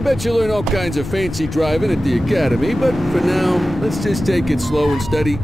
bet you'll learn all kinds of fancy driving at the academy, but for now, let's just take it slow and steady.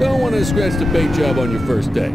Don't want to scratch the paint job on your first day.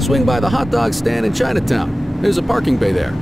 Swing by the hot dog stand in Chinatown. There's a parking bay there.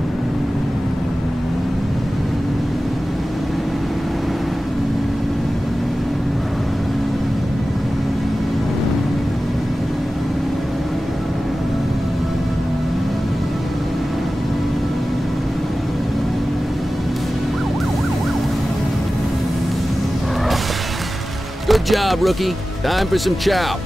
Good job, rookie. Time for some chow.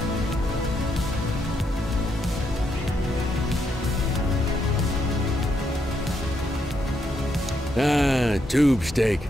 Ah, tube steak.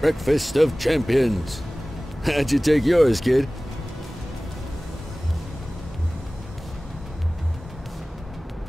Breakfast of champions. How'd you take yours, kid?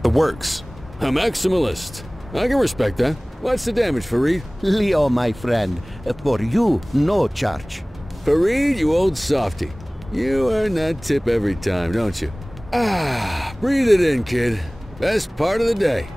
The works. A maximalist. I can respect that. What's the damage, Fareed? Leo, my friend, for you, no charge. Fareed, you old softy. You earn that tip every time, don't you? Ah, breathe it in, kid. Best part of the day.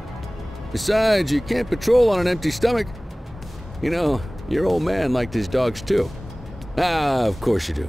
Besides, you can't patrol on an empty stomach. You know, your old man liked his dogs too. Ah, of course you do.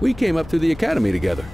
We came up through the academy together.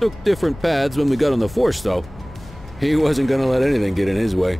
Took different paths when we got on the force, though. He wasn't gonna let anything get in his way.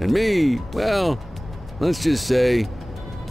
And me, well, let's just say,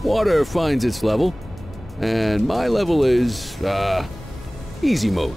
water finds its level, and my level is, uh, easy mode.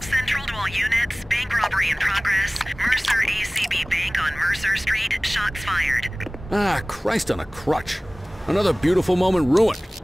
Central to all units, bank robbery in progress. Mercer ACB Bank on Mercer Street, shots fired. Ah, Christ on a crutch. Another beautiful moment ruined.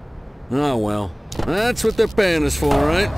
Oh well, that's what they're paying us for, right?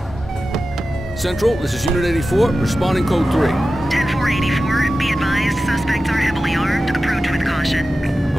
Central, this is Unit 84, responding code 3. 10484, be advised, suspects are heavily armed. Approach with caution.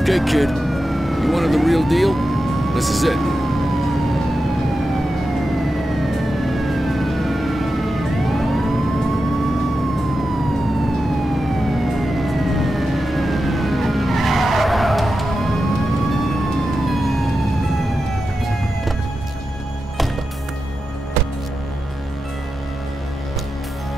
Okay, kid. You wanted the real deal? This is it.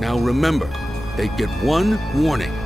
Now remember, they get one warning.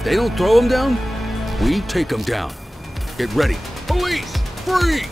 If they don't throw them down, we take them down. Get ready. Police! Freeze!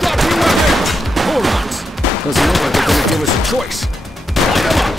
Drop your weapons! Morons! Doesn't look like they're gonna give us a choice. Light them up!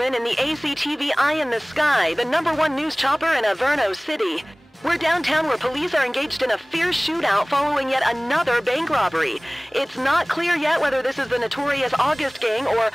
In the ACTV Eye in the Sky, the number one news chopper in Averno City. We're downtown where police are engaged in a fierce shootout following yet another bank robbery. It's not clear yet whether this is the notorious August gang or...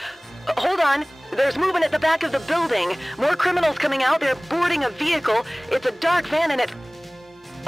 Uh, hold on. There's movement at the back of the building. More criminals coming out. They're boarding a vehicle. It's a dark van and it...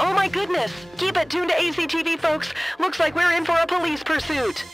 Oh my goodness! Keep it tuned to ACTV, folks. Looks like we're in for a police pursuit.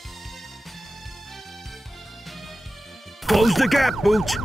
Close the gap, Boots!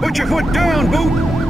Put your foot down, Boot!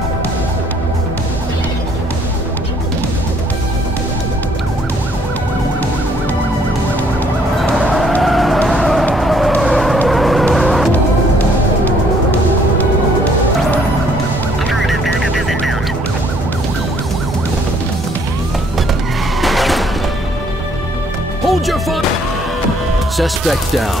Down.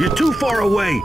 You're too far away!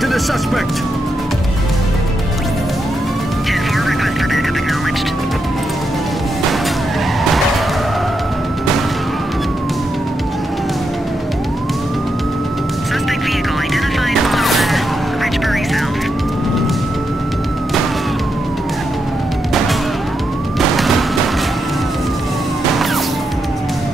to the suspect!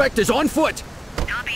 Suspect is on foot! Copy.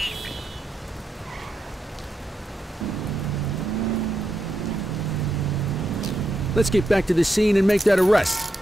Let's get back to the scene and make that arrest.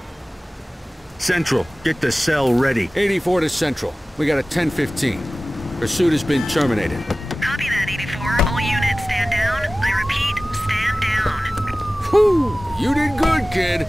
Central, get the cell ready. 84 to Central. We got a 1015. Pursuit has been terminated. Copy that, 84. All units stand down. I repeat, stand down. Whew! You did good, kid.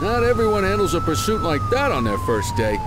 Not everyone handles a pursuit like that on their first day.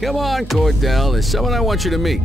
Come on, Cordell. There's someone I want you to meet.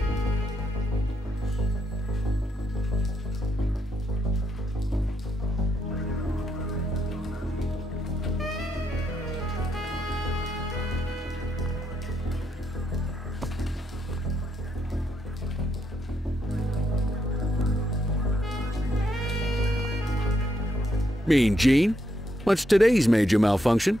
Mean Gene? What's today's major malfunction?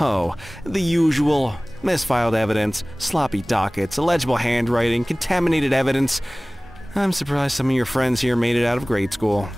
Oh, the usual. Misfiled evidence, sloppy dockets, illegible handwriting, contaminated evidence. I'm surprised some of your friends here made it out of grade school.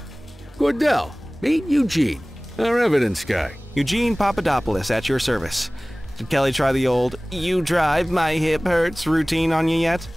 Cordell, meet Eugene, our evidence guy. Eugene Papadopoulos at your service. Did Kelly try the old, you drive, my hip hurts routine on you yet?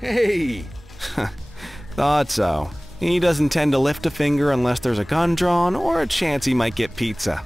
Hey, Thought so. He doesn't tend to lift a finger unless there's a gun drawn or a chance he might get pizza.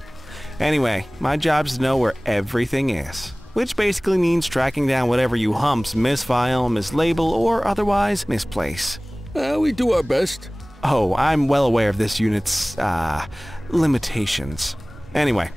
Anyway, my job's to know where everything is. Which basically means tracking down whatever you humps misfile, mislabel, or otherwise misplace. uh, we do our best. Oh, I'm well aware of this unit's, uh, limitations. Anyway,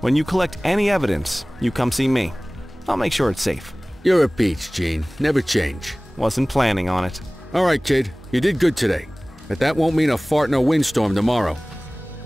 when you collect any evidence, you come see me. I'll make sure it's safe. You're a peach, Gene. Never change. Wasn't planning on it. All right, kid. You did good today. But that won't mean a fart in a windstorm tomorrow.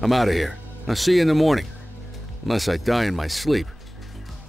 I'm out of here. I'll see you in the morning. Unless I die in my sleep.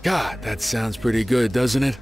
God, that sounds pretty good, doesn't it?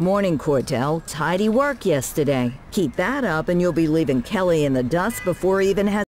Morning, Cordell. Tidy work yesterday. Keep that up and you'll be leaving Kelly in the dust before he even has